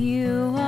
you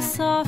soft.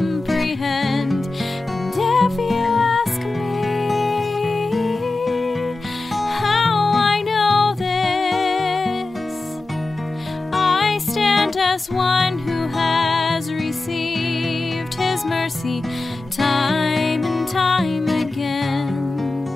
comprehend. And if you ask me how I know this, I stand as one who has received his mercy time and time again.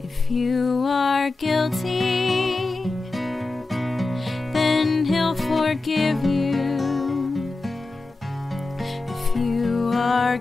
If you are guilty, then he'll forgive you.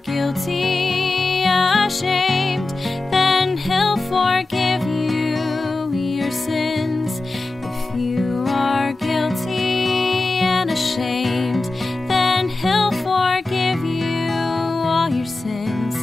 guilty, ashamed, then He'll forgive you your sins. If you are guilty and ashamed, then He'll forgive you all your sins.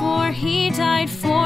For He died for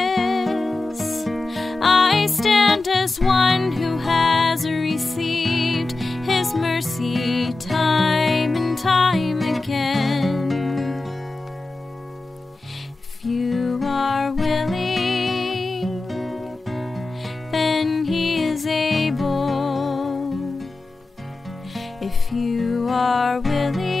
you are willing.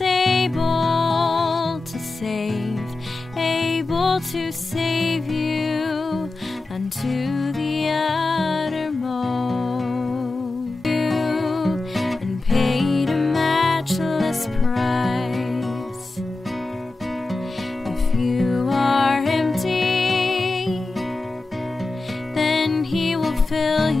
fill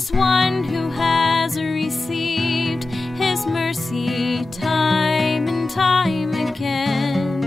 as one who has received his mercy time and time again.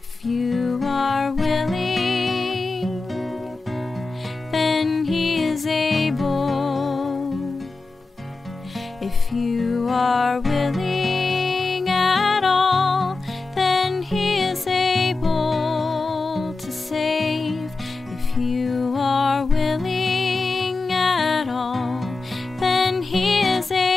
If you are willing,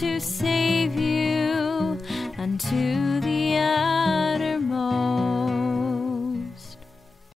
to save you unto the uttermost.